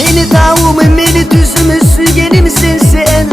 Beni tavuğumu beni tüzümü sügenim sen sen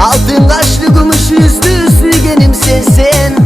Altın kaşlı gümüş yüzlü sügenim sen sen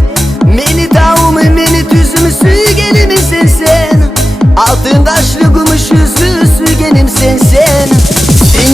Beni tavuğumu beni tüzümü sügenim sen sen Altın kaşlı gümüş yüzlü sügenim sen sen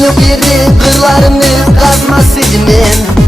yok yerde kırlarımı kazmaz idim ben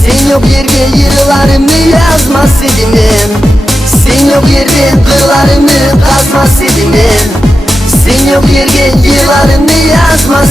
Sen yok yerde yıllarımı yazmaz idim ben Sen yok yerde kırlarımı kazmaz idim ben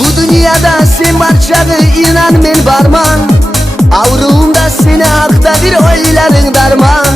Bu dünyada sen parçağı inan men barman Avruğumda seni akta bir oyların darman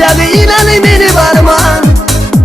inan beni barman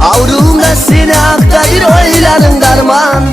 Avruğumda seni akta bir oyların darman.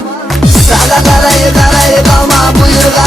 Sağa karayı karayı kalma buyur kanımaga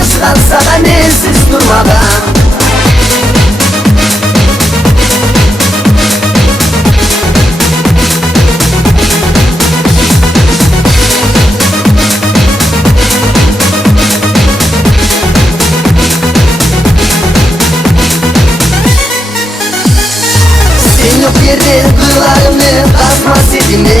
birdin Duyularımı basma sedimi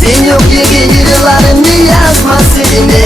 Sen yok yerde yıllarımı yazma sedimi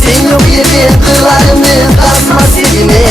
Sen yok yerde duyularımı basma sedimi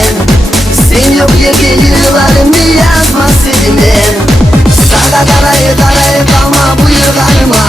Sen yok yerde yıllarımı yazma sedimi Sana darayı darayı kalma bu yıllarıma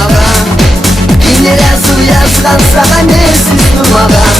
Dinlere suya sıkan sıradan nersiz durmadan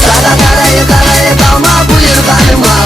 Sana darayı darayı kalma bu yıllarıma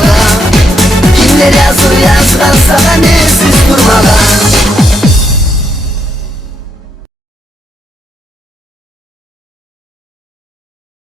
Kimler yazıyor yazdan sana ne